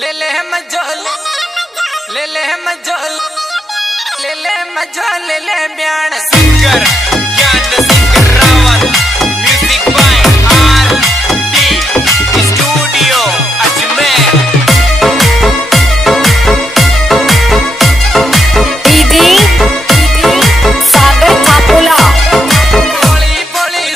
ले ले मजोल। ले ले मजोल। ले ले मजोल ले ले बयान सिंगर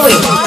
Zoe.